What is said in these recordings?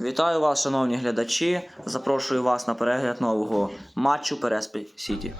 Вітаю вас, шановні глядачі. Запрошую вас на перегляд нового матчу Переспі Сіті.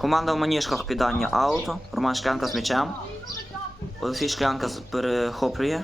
Команда в маніжках підання ауто. Роман Шклянка з м'ячем. Олексій Шклянка перехоплює.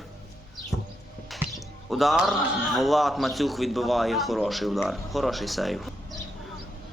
Удар. Влад Мацюх відбиває хороший удар. Хороший сейв.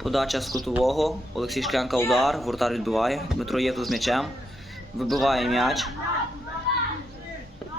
Подача з кутового. Олексій Шклянка удар. Вратар відбиває. Дмитро Єту з м'ячем. Вибиває м'яч.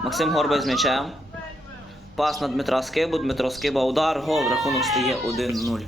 Максим Горбай з м'ячем. Пас на Дмитра Скибу, Дмитро Скиба удар, гол, рахунок стає 1-0.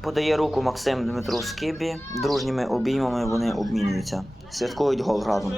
Подає руку Максим Дмитру Скибі. Дружніми обіймами вони обмінюються. Святкують гол разом.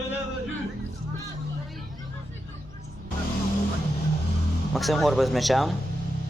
Максим Горбай з м'ячем.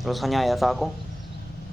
Розганяє атаку.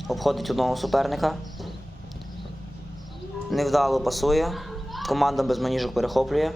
Обходить одного суперника. Невдало пасує. Команда без маніжок перехоплює.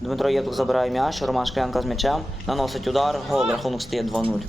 Дмитро Єтух забирає м'яч, Роман Шклянка з м'ячем, наносить удар, гол, рахунок стає 2-0.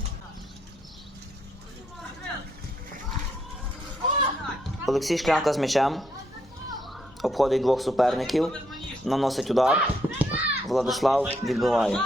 Олексій Шклянка з м'ячем. Обходить двох суперників, наносить удар. Владислав відбиває.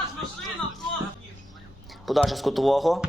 Подача з кутового.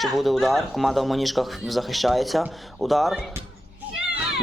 Чи буде удар? Команда в маніжках захищається. Удар.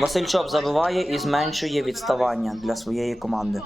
Василь Чоп забиває і зменшує відставання для своєї команди.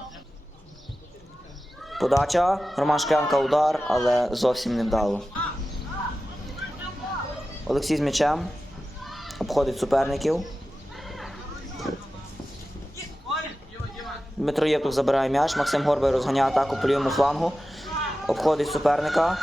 Подача. Роман Шклянка удар, але зовсім не вдало. Олексій з м'ячем. Обходить суперників. Дмитро Євтух забирає м'яч. Максим Горбай розганяє атаку по лівому флангу. Обходить суперника.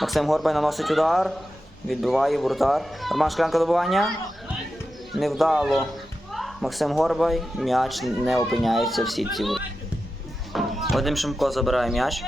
Максим Горбай наносить удар. Відбиває воротар. Роман Шклянка добування. Невдало. Максим Горбай. М'яч не опиняється в сітці. Вадим Шимко забирає м'яч.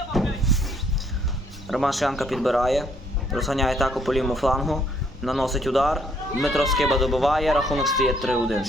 Роман Шянка підбирає. Розганяє атаку по лівому флангу. Наносить удар. Дмитро Скиба добиває. Рахунок стає 3-1.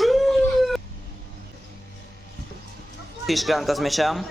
Олексій Шклянка з м'ячем.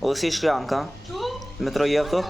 Олексій Шклянка. Дмитро Євтух.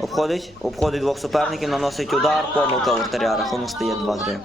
Обходить. Обходить двох суперників, наносить удар. Помилка вратаря. Рахунок стає 2-3.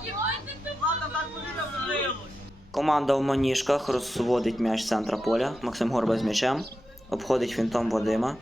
Команда в маніжках розводить м'яч з центра поля. Максим Горбай з м'ячем. Обходить фінтом Вадима.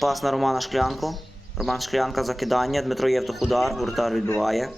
Пас на Романа Шклянку. Роман Шклянка закидання. Дмитро Євтух удар. Вратар відбиває.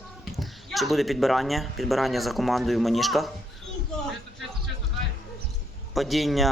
Чи буде підбирання? Підбирання за командою в маніжках. Падіння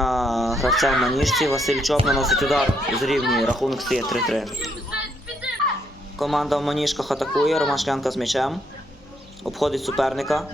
гравця в маніжці. Василь Чоп наносить удар. Зрівнює. Рахунок стає 3-3. Команда в маніжках атакує. Роман Шклянка з м'ячем. Обходить суперника.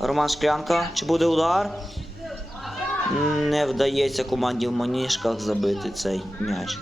Роман Шклянка. Чи буде удар? Не вдається команді в маніжках забити цей м'яч.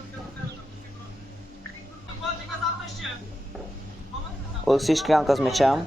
Олексій Шклянка з м'ячем.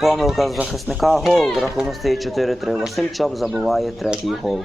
Помилка з захисника. Гол. Рахунок стає 4-3. Василь Чоп забиває третій гол.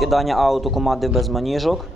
Кидання ауту команди без маніжок.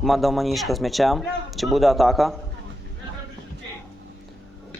Команда в маніжка з м'ячем. Чи буде атака?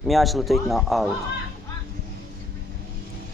М'яч летить на аут.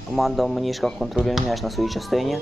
Команда в маніжках контролює м'яч на своїй частині.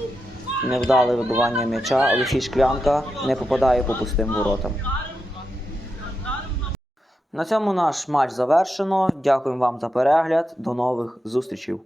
Невдале вибивання м'яча. Олексій Шклянка не попадає по пустим воротам. На цьому наш матч завершено. Дякуємо вам за перегляд. До нових зустрічей.